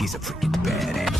He's a freaking badass.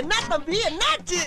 என்ன தம்பி? என்னாச்சு?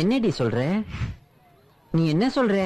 என்னடி சொல்ற? நீ என்ன சொல்ற?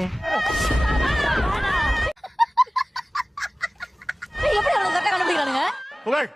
எப்படி அவங்க கரெக்டா கண்டுபிடிக்கிறானுங்க? புகழ்.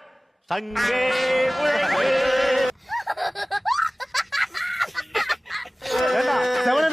சங்கே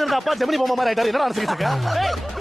இருந்த அப்பா ஜெமினி பொம்மை மாதிரி ஆயிட்டாரு. என்ன நினைச்சிட்டு இருக்க?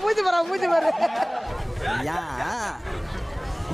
மூஞ்சி வர மூஞ்சி வர யா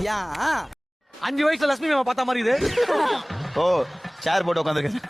யா. அஞ்சு வயசுல லட்சுமி மாமா பார்த்த மாதிரி இது. ஓ சேர் போட்டு உட்காந்துருக்கேன்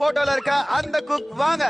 போட்டோல இருக்க அந்த குக் வாங்க.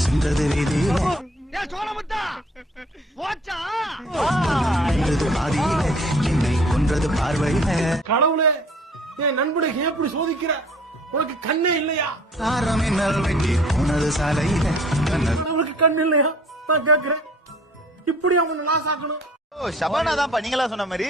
சென்றது என்னை கொன்றது பார்வையில. கடவுளே என் நண்பனை எப்படி சோதிக்கிற? உனக்கு கண்ணே இல்லையா? சாரம் என்ன வெட்டி போனது சாலையில. உனக்கு கண் இல்லையா? நான் கேக்குறேன். இப்படி அவங்க லாஸ் ஆக்கணும் ஓ ஷபானா தான்ப்பா நீங்களா சொன்ன மாதிரி?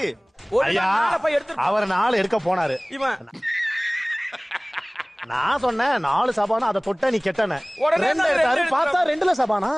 அவர் நாலு எடுக்க போனாரு. இவன். நான் சொன்னேன் நாலு சபானா அதை தொட்ட நீ கெட்டன. பார்த்தா ரெண்டுல சபானா?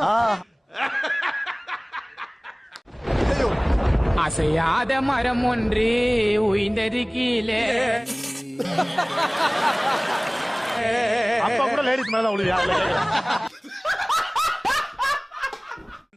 அசையாத மரம் ஒன்று உயிர்ந்தது கீழே. அப்ப கூட லேடிஸ் மேல தான் உழுவியா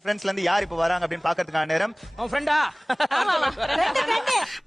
ஃப்ரெண்ட்ஸ்ல இருந்து யார் இப்ப வராங்க அப்படின்னு பாக்கிறதுக்கான நேரம். உன் ஃப்ரெண்டா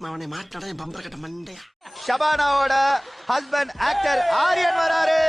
அவனை மாட்டாடா என் பம்பர கட்ட மண்டையா? ஷபானாவோட ஹஸ்பண்ட் ஆக்டர் ஆரியன் வராரு.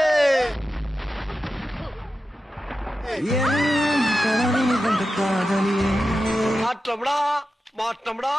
காதலியே? மாற்றம்டா. மாற்றம்டா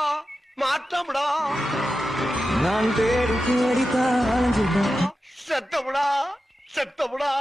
மாற்றம்டா. நான் தேடி தேடி செத்தமுடா செத்தமுடா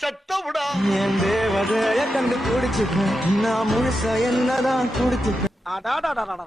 செத்தமுடா என் தேவதைய கண்டு குடிச்சுட்டேன் நான் முழுசா என்னதான் குடிச்சுட்டேன் அடாடாடாடா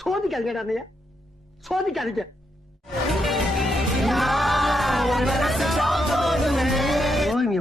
சோதிக்காதீங்கடா அண்ணையா சோதிக்காதீங்க.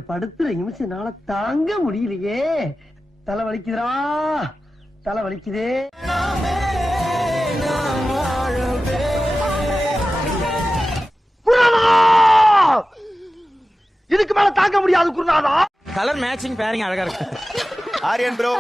படுத்துற நிமிஷம்னால தாங்க முடியலையே. தலை வலிக்குதுடா. தலை வலிக்குதே. இதுக்கு மேல தாங்க முடியாது குருநாதா. கலர் மேட்சிங் பேரிங் அழகா இருக்கு. ஆரியன் ப்ரோ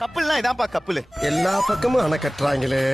கப்பல்னா இதான்ப்பா கப்பல். எல்லா பக்கமும் அணை கட்டுறாங்களே.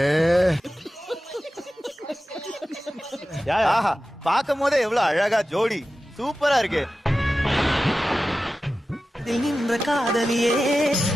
ஆஹா பார்க்கும் போதே எவ்வளவு அழகா ஜோடி. சூப்பரா இருக்கு. நின்ற காதலியே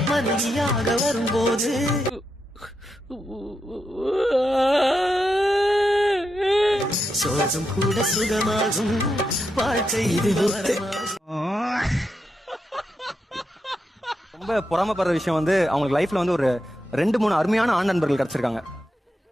மனைவியாக வரும்போது. சோகம் கூட சுகமாகும். வாழ்க்கை இது ரொம்ப பொறாமப்படுற விஷயம் வந்து அவங்க லைஃப்ல வந்து ஒரு ரெண்டு மூணு அருமையான ஆண் நண்பர்கள் கிடைச்சிருக்காங்க.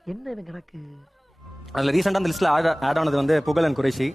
என்ன எனக்கு அதுல ரீசெண்டா அந்த லிஸ்ட்ல ஆட் ஆனது வந்து புகழன் குறைஷி.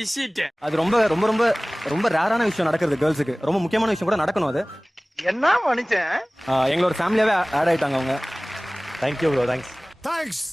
இஸ் இட் அது ரொம்ப ரொம்ப ரொம்ப ரொம்ப ரேரான விஷயம் நடக்கிறது கேர்ள்ஸுக்கு ரொம்ப முக்கியமான விஷயம் கூட நடக்கணும் அது. என்ன மனுஷன்? ஆஹ் எங்களோட ஃபேமிலியாவே ஆட் ஆயிட்டாங்க அவங்க. Thank you bro thanks thanks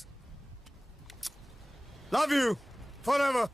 love you forever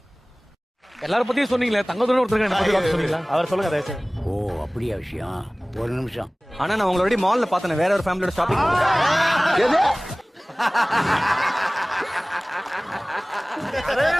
எல்லாரும் பத்தியும் சொன்னீங்களே தங்கத்தோட ஒருத்தருக்கு என்ன பத்தி பார்க்க சொன்னீங்களா? அவர் சொல்லுங்க ஓ அப்படியா விஷயம்? ஒரு நிமிஷம். ஆனா நான் உங்களோட மால்ல பார்த்தேன் வேற ஒரு ஃபேமிலியோட ஷாப்பிங்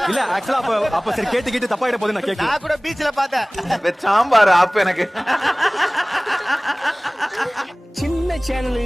இல்ல ஆக்சுவலா அப்ப அப்ப சரி கேட்டு கேட்டு தப்பாயிட போது நான் கேட்கல நான் கூட பீச்ல பார்த்தேன். சாம்பார் ஆப்பு எனக்கு. சின்ன சேனல்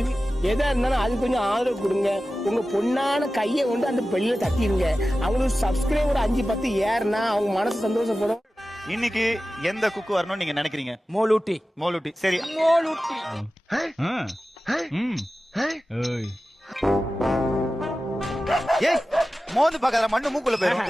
எதா இருந்தாலும் அது கொஞ்சம் ஆதரவு கொடுங்க. உங்க பொண்ணான கையை கொண்டு அந்த பெல்ல தட்டிடுங்க அவங்களுக்கு சப்ஸ்கிரைபர் அஞ்சு பத்து ஏறுனா அவங்க மனசு சந்தோஷப்படும். இன்னைக்கு எந்த குக்கு வரணும்னு நீங்க நினைக்கிறீங்க? மோலூட்டி. மோலுட்டி. சரி. மோலூட்டி. ஏய் மோந்து பார்க்காத மண்ணு மூக்குள்ள போயிரும்.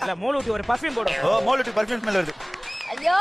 இல்ல மோலூட்டி ஒரு பர்ஃபியூம் போடும். ஓ மோலுட்டி பர்ஃபியூம் ஸ்மெல் வருது. ஐயோ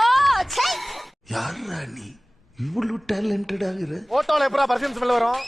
சை. யாரா நீ? இவ்வளவு டேலண்டட் ஆகுற போட்டோல எப்படா பர்ஃபியூம் ஸ்மெல் வரும்?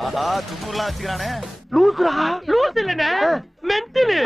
ஆஹா துண்ணூர்லாம் வச்சுக்கிறானே. லூசுரா லூசு இல்லனே மென்டலு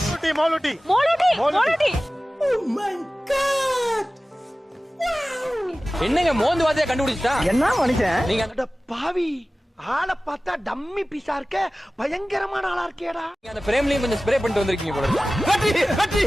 மோலுட்டி மோலுட்டி. மோலோட்டி மோலுட்டி. மோலோட்டி. என்னங்க மோந்து வாத்தியா கண்டுபிடிச்சா என்ன மனுஷன்? நீங்க பாவி. ஆளை பார்த்தா டம்மி பீஸா இருக்க பயங்கரமான ஆளா இருக்கேடா. அந்த பிரேம்லயும் கொஞ்சம் ஸ்ப்ரே பண்ணிட்டு வந்திருக்கீங்க போல இருக்கு.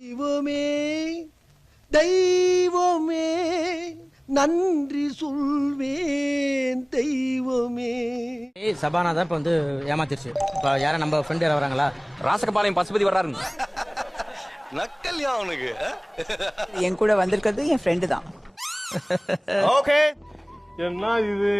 தெய்வமே தெய்வமே நன்றி சொல்வேன் தெய்வமே. ஏய் சபானா தான் இப்ப வந்து ஏமாத்திருச்சு. இப்ப யாரும் நம்ம ஃப்ரெண்ட் யாரும் வராங்களா? ராசகபாளையம் பசுபதி வர்றாருங்க நக்கல்யா அவனுக்கு. என் கூட வந்திருக்கிறது என் ஃப்ரெண்டு தான். ஓகே. என்ன இது?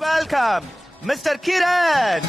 வெல்கம் மிஸ்டர் கிரண்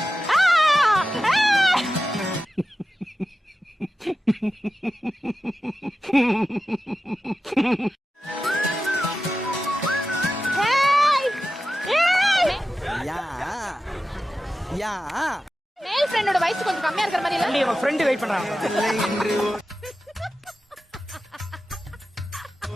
மேல் ஃப்ரெண்டோட வயசு கொஞ்சம் கம்மியா இருக்கிற மாதிரி இல்ல? ஃப்ரெண்டு வெயிட் பண்றாங்க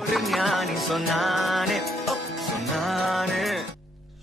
ஒரு ஞானி சொன்னானே. ஓ, சொன்னானே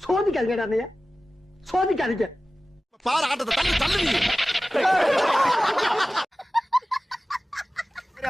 சோதிக்காதீங்கடா அண்ணைய சோதிக்காதீங்க. பாரு ஆட்டத்தை தள்ளு தள்ளு நீ.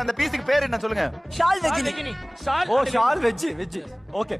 அந்த பீஸுக்கு பேர் என்ன சொல்லுங்க? ஷால் வெஜினி ஓ ஷால் வெஜ் வெஜ் ஓகே.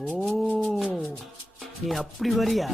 ஓ நீ அப்படி வரியா?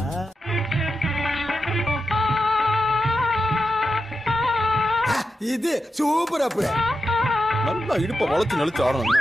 இது சூப்பர் அப்பு. நல்லா இடுப்ப வளைச்சு நெளிச்சு ஆடணும்.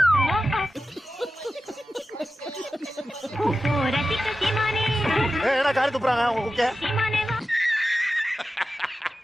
என்ன காரி துப்புறாங்க? ஓகே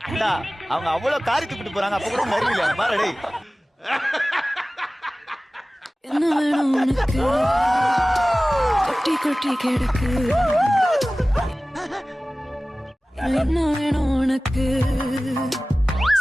ஏண்டா, அவங்க அவ்வளவு காரி துப்பிட்டு போறாங்க அப்ப கூட மறுமையில பாரு டேய். என்ன வேணும் உனக்கு? கொட்டி கொட்டி கிடக்கு என்ன வேணும் உனக்கு?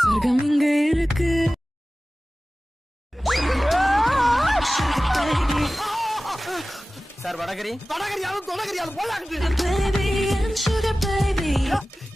சொர்க்கம் இங்க இருக்கு. சார் வடகரி. தொடகரியாலும் தொடகரியாலும் போலாங்க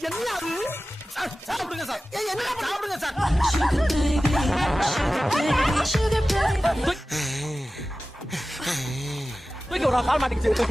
என்ன அது? சாப்பிடுங்க சார். என்ன சாப்பிடுங்க? சார். தூக்கி விடுறா கால் மாட்டிக்கிச்சு.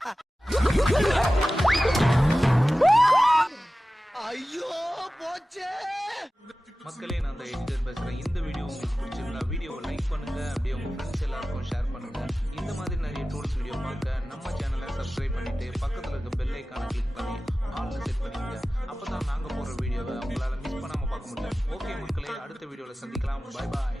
மக்களே நான் அந்த எடிட்டர் பேசுகிறேன் இந்த வீடியோ உங்களுக்கு பிடிச்சிருந்தா வீடியோவை லைக் பண்ணுங்கள் அப்படியே உங்கள் ஃப்ரெண்ட்ஸ் எல்லாருக்கும் ஷேர் பண்ணுங்கள் இந்த மாதிரி நிறைய டூல்ஸ் வீடியோ பார்க்க நம்ம சேனலை சப்ஸ்கிரைப் பண்ணிட்டு பக்கத்தில் இருக்க பெல் ஐக்கானை கிளிக் பண்ணி ஆல்ல செட் பண்ணிக்கோங்க அப்போ தான் நாங்கள் போகிற வீடியோவை உங்களால் மிஸ் பண்ணாமல் பார்க்க முடியும். ஓகே மக்களே அடுத்த வீடியோவில் சந்திக்கலாம். பாய் பாய்